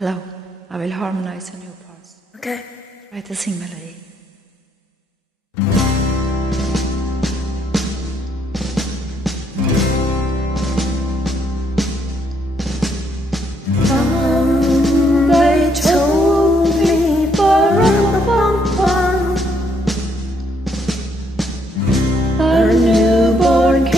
Hello, I will harmonize on your parts. Okay. Try to sing melody.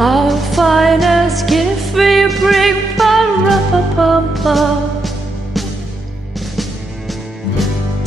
Our finest gift we bring, pa pa pa pa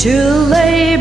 To lay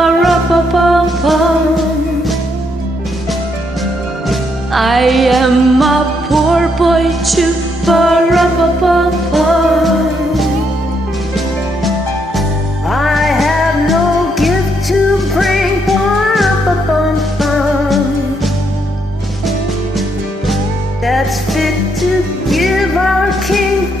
to give our King.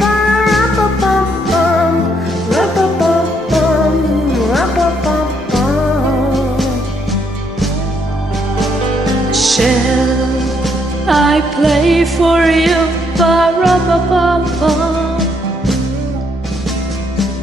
Shall I play for you, fire um.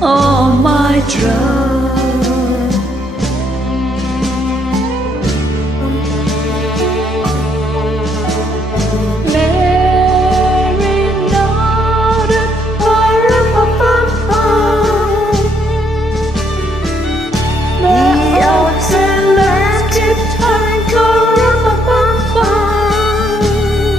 oh, my drum.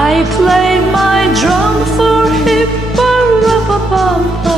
I played my drum for him, ba-ra-ba-bum-bum I